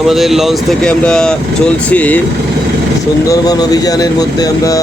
আমাদের লঞ্চ থেকে আমরা চলছি। সুন্দরবন অভিযানের মধ্যে আমরা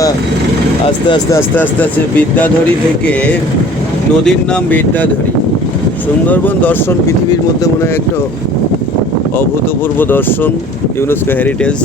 আস্তে আস্তে আস্তে আস্তে আস্তে বিদ্যাধরী থেকে নদীর নাম বিদ্যাধরী। সুন্দরবন দর্শন পৃথিবীর মধ্যে মনে হয় একটা অভূতপূর্ব দর্শন, ইউনেস্কো হেরিটেজ।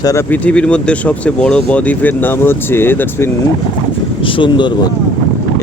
সারা পৃথিবীর মধ্যে সবচেয়ে বড় বদ্বীপের নাম হচ্ছে, দ্যাটস বিন সুন্দরবন।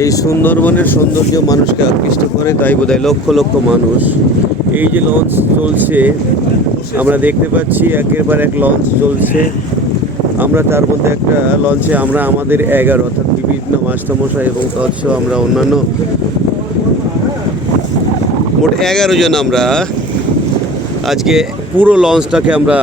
এই সুন্দরবনের সৌন্দর্য মানুষকে আকৃষ্ট করে, তাই বোধহয় লক্ষ লক্ষ মানুষ এই যে লঞ্চ চলছে, আমরা দেখতে পাচ্ছি একের পর এক লঞ্চ চলছে। আমরা তার মধ্যে একটা লঞ্চে আমরা আমাদের এগারো, অর্থাৎ বিভিন্ন মাস্টারমশাই এবং তৎসহ আমরা অন্যান্য মোট এগারো জন আমরা আজকে পুরো লঞ্চটাকে আমরা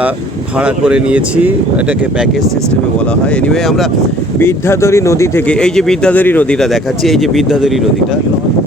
ভাড়া করে নিয়েছি। এটাকে প্যাকেজ সিস্টেমে বলা হয়। এনিওয়ে আমরা বিদ্যাধরী নদী থেকে, এই যে বিদ্যাধরী নদীটা দেখাচ্ছি, এই যে বিদ্যাধরী নদীটা।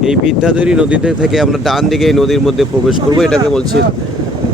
এই বিদ্যাধরী নদীতে থেকে আমরা ডান দিকে এই নদীর মধ্যে প্রবেশ করব, এটাকে বলছে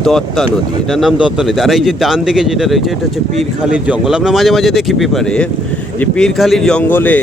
দত্তা নদী। এটার নাম দত্তা নদী। আর এই যে ডান দিকে যেটা রয়েছে, এটা হচ্ছে পীরখালির জঙ্গল। আমরা মাঝে মাঝে দেখি পেপারে যে পীরখালির জঙ্গলে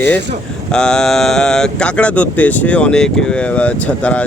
কাঁকড়া ধরতে এসে অনেক তারা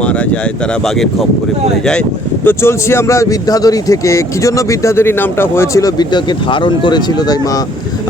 মারা যায়, তারা বাঘের খপ্পরে পড়ে যায়। তো চলছি আমরা বিদ্যাধরী থেকে। কি জন্য বিদ্যাধরী নামটা হয়েছিল? বিদ্যাকে ধারণ করেছিল তাই মা,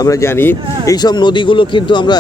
আমরা জানি। এই সব নদীগুলো কিন্তু আমরা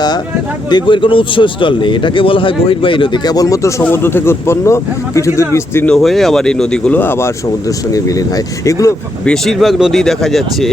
দেখব, এর কোনো উৎসস্থল নেই। এটাকে বলা হয় বহির্বাহী নদী। কেবলমাত্র সমুদ্র থেকে উৎপন্ন, কিছু দূর বিস্তীর্ণ হয়ে আবার এই নদীগুলো আবার সমুদ্রের সঙ্গে বিলীন হয়। এগুলো বেশিরভাগ নদী দেখা যাচ্ছে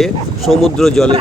সমুদ্র জলে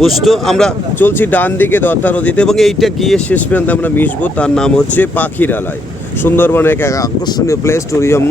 পুষ্ট। আমরা চলছি ডান দিকে দত্তা নদীতে এবং এইটা গিয়ে শেষ পর্যন্ত আমরা মিশবো। তার নাম হচ্ছে পাখিরালয়। সুন্দরবনে এক আকর্ষণীয় প্লেস ট্যুরিজম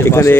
এখানে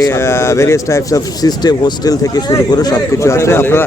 various types of system hostel থেকে শুরু করে সব কিছু আছে আপনারা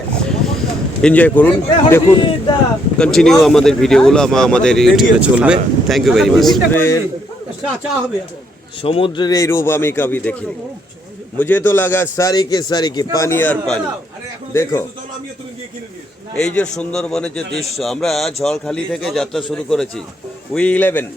এনজয় করুন দেখুন কন্টিনিউ আমাদের ভিডিওগুলো আমা- আমাদের ইউটিউবে চলবে। থ্যাংক ইউ ভেরি মাচ সমুদ্রের এই রূপ আমি কবি দেখিনি। মুঝে তো লাগা সারি কে সারি কি পানি আর পানি। দেখো এই যে সুন্দরবনের যে দৃশ্য আমরা ঝড়খালি থেকে যাত্রা শুরু করেছি। উই ইলেভেন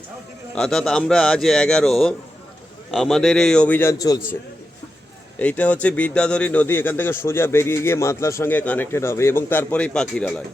অর্থাৎ আমরা আজ এগারো আমাদের এই অভিযান চলছে এইটা হচ্ছে বিদ্যাধরী নদী এখান থেকে সোজা বেরিয়ে গিয়ে মাতলার সঙ্গে কানেক্টেড হবে এবং তারপরেই পাখিরালয়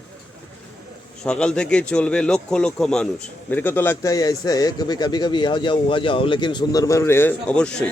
সকাল থেকেই চলবে লক্ষ লক্ষ মানুষ मेरे को तो लगता है ऐसे है कभी कभी कभी यहाँ जाओ वहाँ जाओ लेकिन सुंदरबन में अवश्य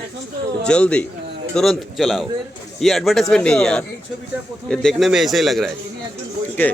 जल्दी तुरंत चलाओ ये एडवर्टाइजमेंट नहीं है यार ये देखने में ऐसा ही लग रहा है ठीक है